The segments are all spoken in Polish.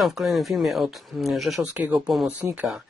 Witam w kolejnym filmie od Rzeszowskiego Pomocnika.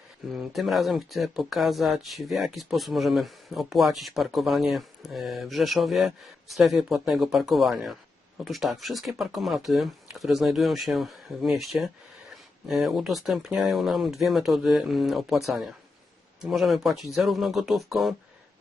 Tym razem chcę pokazać, w jaki sposób możemy opłacić parkowanie e, w Rzeszowie w strefie płatnego parkowania. Otóż tak, wszystkie parkomaty, które znajdują się w mieście, e, udostępniają nam dwie metody mm, opłacania. Możemy płacić zarówno gotówką,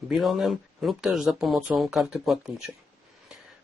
bilonem lub też za pomocą karty płatniczej.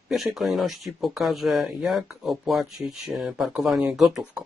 W pierwszej kolejności pokażę, jak opłacić e, parkowanie gotówką.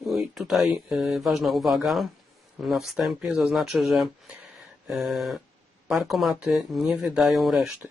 I tutaj e, ważna uwaga, na wstępie zaznaczę, że e, parkomaty nie wydają reszty.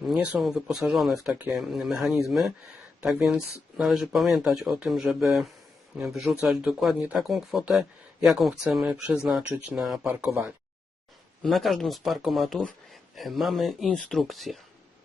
Nie są wyposażone w takie mechanizmy, tak więc należy pamiętać o tym, żeby wrzucać dokładnie taką kwotę, jaką chcemy przeznaczyć na parkowanie. Na każdym z parkomatów mamy instrukcję,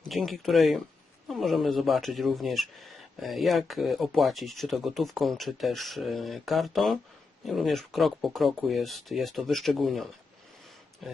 dzięki której no, możemy zobaczyć również e, jak e, opłacić, czy to gotówką, czy też e, kartą. I również krok po kroku jest, jest to wyszczególnione.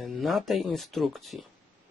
Na tej instrukcji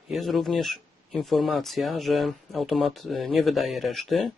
jest również informacja, że automat nie wydaje reszty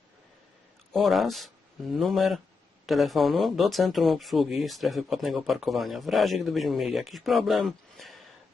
oraz numer telefonu do centrum obsługi strefy płatnego parkowania. W razie gdybyśmy mieli jakiś problem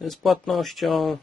z płatnością,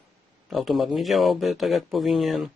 automat nie działałby tak jak powinien,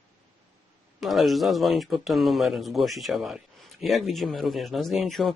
należy zadzwonić pod ten numer, zgłosić awarię. Jak widzimy również na zdjęciu,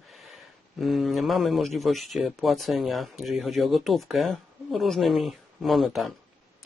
mm, mamy możliwość płacenia, jeżeli chodzi o gotówkę, różnymi monetami.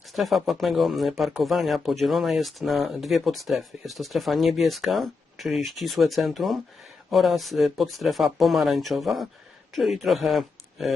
Strefa płatnego parkowania podzielona jest na dwie podstrefy. Jest to strefa niebieska, czyli ścisłe centrum oraz podstrefa pomarańczowa, czyli trochę E,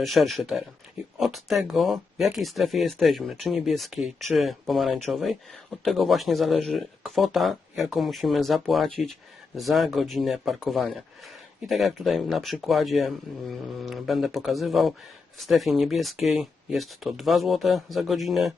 szerszy teren. I od tego, w jakiej strefie jesteśmy, czy niebieskiej, czy pomarańczowej, od tego właśnie zależy kwota, jaką musimy zapłacić za godzinę parkowania. I tak jak tutaj na przykładzie mm, będę pokazywał, w strefie niebieskiej jest to 2 zł za godzinę,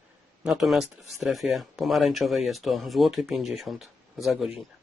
natomiast w strefie pomarańczowej jest to złoty 50 za godzinę.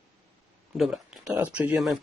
Dobra, teraz przejdziemy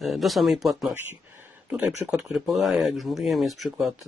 e, do samej płatności. Tutaj przykład, który podaję, jak już mówiłem, jest przykład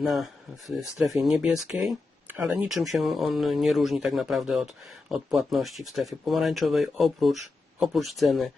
na, w strefie niebieskiej, ale niczym się on nie różni tak naprawdę od, od płatności w strefie pomarańczowej, oprócz, oprócz ceny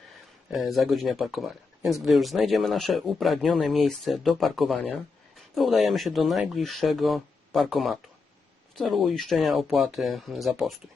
e, za godzinę parkowania. Więc gdy już znajdziemy nasze upragnione miejsce do parkowania, to udajemy się do najbliższego parkomatu w celu uiszczenia opłaty za postój.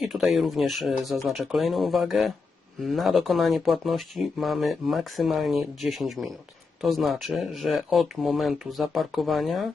I tutaj również e, zaznaczę kolejną uwagę. Na dokonanie płatności mamy maksymalnie 10 minut. To znaczy, że od momentu zaparkowania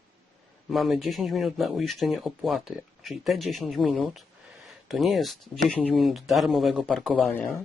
mamy 10 minut na uiszczenie opłaty. Czyli te 10 minut to nie jest 10 minut darmowego parkowania,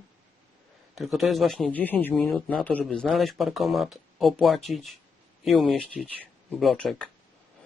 tylko to jest właśnie 10 minut na to, żeby znaleźć parkomat, opłacić i umieścić bloczek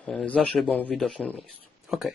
e, za szybą w widocznym miejscu. Ok.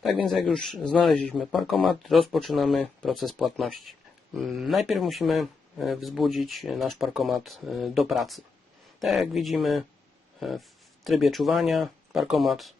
Tak więc jak już znaleźliśmy parkomat, rozpoczynamy proces płatności. Najpierw musimy e, wzbudzić nasz parkomat e, do pracy. Tak jak widzimy e, w trybie czuwania, parkomat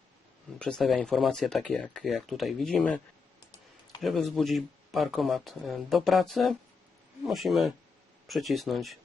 przedstawia informacje takie jak, jak tutaj widzimy. Żeby wzbudzić parkomat do pracy, musimy przycisnąć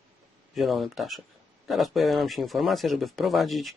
zielony ptaszek. Teraz pojawia nam się informacja, żeby wprowadzić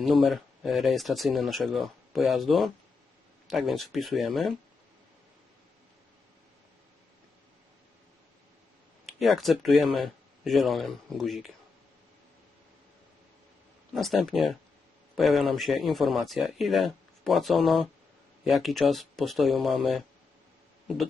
numer rejestracyjny naszego pojazdu. Tak więc wpisujemy i akceptujemy zielonym guzikiem. Następnie pojawia nam się informacja, ile wpłacono, jaki czas postoju mamy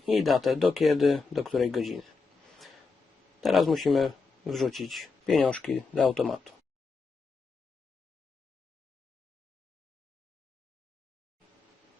i datę, do kiedy, do której godziny. Teraz musimy wrzucić pieniążki do automatu.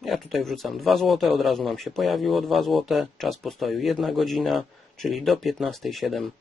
Ja tutaj wrzucam 2 zł, od razu nam się pojawiło 2 zł, czas postoju 1 godzina, czyli do 15.07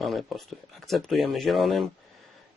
mamy postój. Akceptujemy zielonym,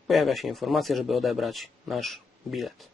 pojawia się informacja, żeby odebrać nasz bilet.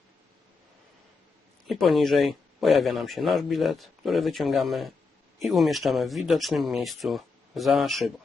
I poniżej pojawia nam się nasz bilet, który wyciągamy i umieszczamy w widocznym miejscu za szybą.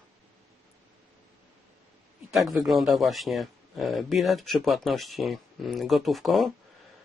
I tak wygląda właśnie e, bilet przy płatności mm, gotówką.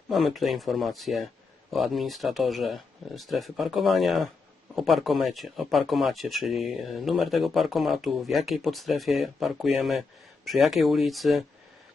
Mamy tutaj informację o administratorze e, strefy parkowania, o parkomacie, o parkomacie, czyli e, numer tego parkomatu, w jakiej podstrefie parkujemy, przy jakiej ulicy,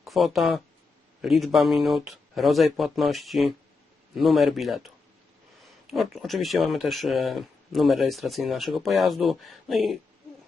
kwota, liczba minut, rodzaj płatności, numer biletu. O, oczywiście mamy też e, numer rejestracyjny naszego pojazdu, no i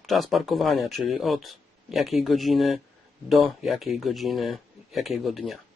czas parkowania, czyli od jakiej godziny do jakiej godziny, jakiego dnia.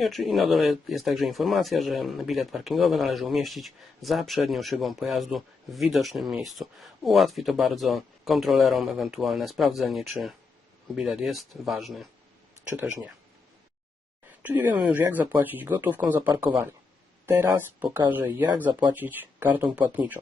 I oczy- I na dole jest także informacja, że bilet parkingowy należy umieścić za przednią szybą pojazdu w widocznym miejscu. Ułatwi to bardzo kontrolerom ewentualne sprawdzenie, czy bilet jest ważny, czy też nie. Czyli wiemy już, jak zapłacić gotówką za parkowanie. Teraz pokażę, jak zapłacić kartą płatniczą.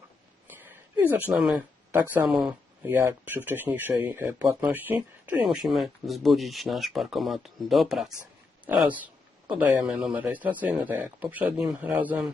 Czyli zaczynamy tak samo jak przy wcześniejszej e, płatności, czyli musimy wzbudzić nasz parkomat do pracy. Teraz podajemy numer rejestracyjny, tak jak poprzednim razem.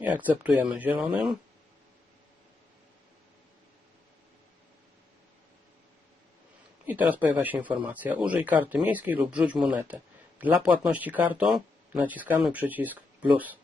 I akceptujemy zielonym. I teraz pojawia się informacja. Użyj karty miejskiej lub rzuć monetę. Dla płatności kartą naciskamy przycisk plus.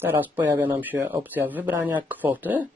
Teraz pojawia nam się opcja wybrania kwoty.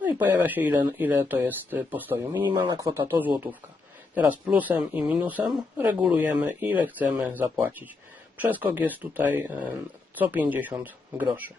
No i pojawia się ile, ile to jest postoju. Minimalna kwota to złotówka. Teraz plusem i minusem regulujemy ile chcemy zapłacić. Przeskok jest tutaj e, co 50 groszy.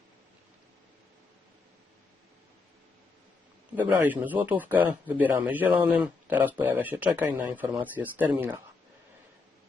Wybraliśmy złotówkę, wybieramy zielonym. Teraz pojawia się czekaj na informację z terminala.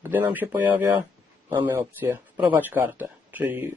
Gdy nam się pojawia, mamy opcję wprowadź kartę, czyli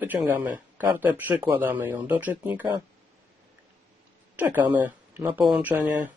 wyciągamy kartę, przykładamy ją do czytnika, czekamy na połączenie.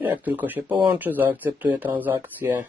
Jak tylko się połączy, zaakceptuje transakcję,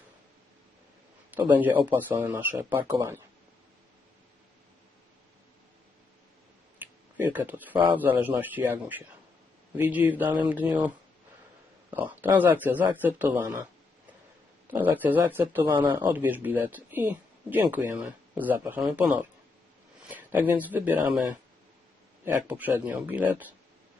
to będzie opłacone nasze parkowanie. Chwilkę to trwa, w zależności jak mu się widzi w danym dniu. O, transakcja zaakceptowana. Transakcja zaakceptowana, odbierz bilet i dziękujemy. Zapraszamy ponownie. Tak więc wybieramy jak poprzednio bilet.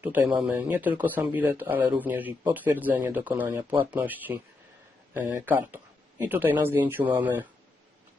Tutaj mamy nie tylko sam bilet, ale również i potwierdzenie dokonania płatności e, kartą. I tutaj na zdjęciu mamy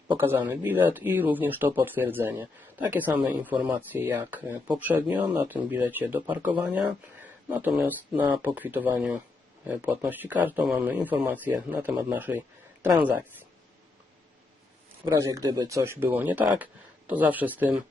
pokazany bilet i również to potwierdzenie. Takie same informacje jak poprzednio na tym bilecie do parkowania, natomiast na pokwitowaniu e, płatności kartą mamy informacje na temat naszej transakcji. W razie gdyby coś było nie tak, to zawsze z tym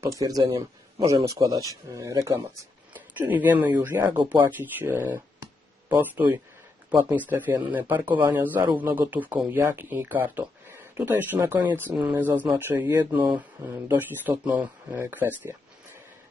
potwierdzeniem możemy składać e, reklamację. Czyli wiemy już jak opłacić e, postój w płatnej strefie parkowania zarówno gotówką jak i kartą. Tutaj jeszcze na koniec zaznaczę jedną dość istotną e, kwestię.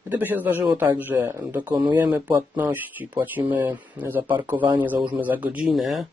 Gdyby się zdarzyło tak, że dokonujemy płatności, płacimy za parkowanie, załóżmy za godzinę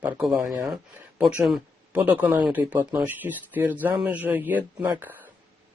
parkowania, po czym po dokonaniu tej płatności stwierdzamy, że jednak,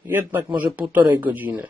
jednak może półtorej godziny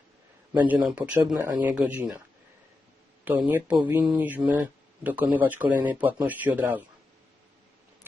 będzie nam potrzebne, a nie godzina. To nie powinniśmy dokonywać kolejnej płatności od razu.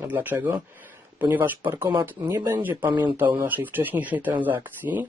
A dlaczego? ponieważ parkomat nie będzie pamiętał naszej wcześniejszej transakcji,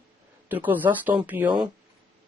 tylko zastąpi ją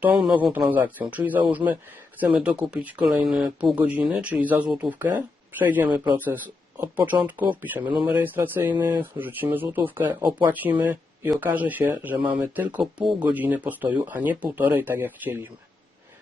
tą nową transakcją. Czyli załóżmy, chcemy dokupić kolejne pół godziny, czyli za złotówkę. Przejdziemy proces od początku, wpiszemy numer rejestracyjny, rzucimy złotówkę, opłacimy i okaże się, że mamy tylko pół godziny postoju, a nie półtorej, tak jak chcieliśmy.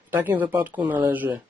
W takim wypadku należy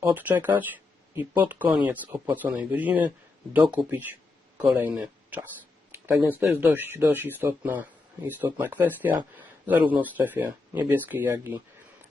odczekać i pod koniec opłaconej godziny dokupić kolejny czas. Tak więc to jest dość, dość istotna, istotna kwestia, zarówno w strefie niebieskiej, jak i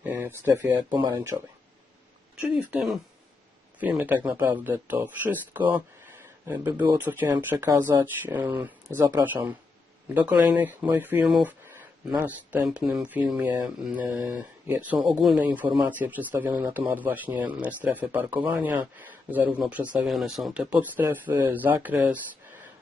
e, w strefie pomarańczowej. Czyli w tym filmie tak naprawdę to wszystko e, by było, co chciałem przekazać. Zapraszam do kolejnych moich filmów. W następnym filmie są ogólne informacje przedstawione na temat właśnie strefy parkowania. Zarówno przedstawione są te podstrefy, zakres,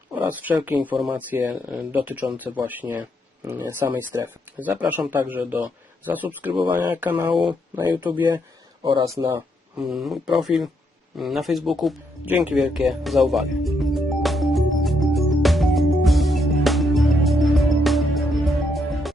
oraz wszelkie informacje e, dotyczące właśnie e, samej strefy. Zapraszam także do zasubskrybowania kanału na YouTube oraz na mm, mój profil na Facebooku. Dzięki wielkie za uwagę.